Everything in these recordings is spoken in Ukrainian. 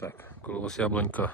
Так, коли ось яблунька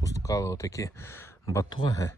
пускали отакі батоги,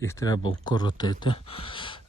їх треба вкоротити.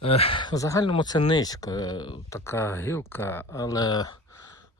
Е, в загальному це низько, е, така гілка, але,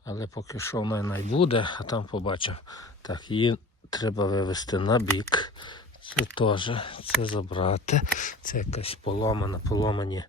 але поки що в мене й буде, а там побачив. Так, її треба вивести на бік. Це теж, це забрати. Це якась поломана, поломані.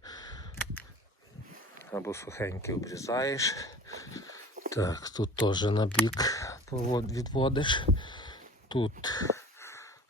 Або сухенькі обрізаєш. Так, тут теж на бік відводиш. Тут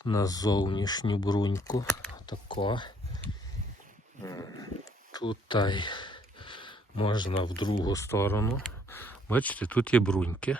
на зовнішню бруньку. Тако. Тут та й можна в другу сторону. Бачите, тут є бруньки.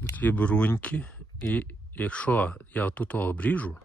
Тут є бруньки. І якщо я тут обріжу,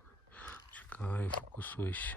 чекай, фокусуйся.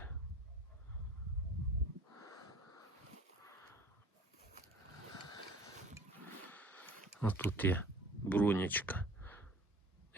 Ось тут є брунічка.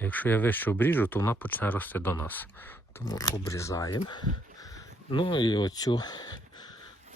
Якщо я вище обріжу, то вона почне рости до нас. Тому обрізаємо. Ну і оцю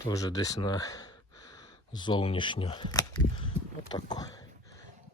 теж десь на зовнішню. Отако.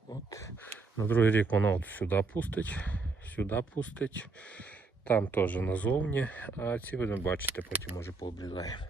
От. На другий рік вона от сюди пустить, сюди пустить. Там теж назовні, а ці ви не бачите, потім може пообрізаємо.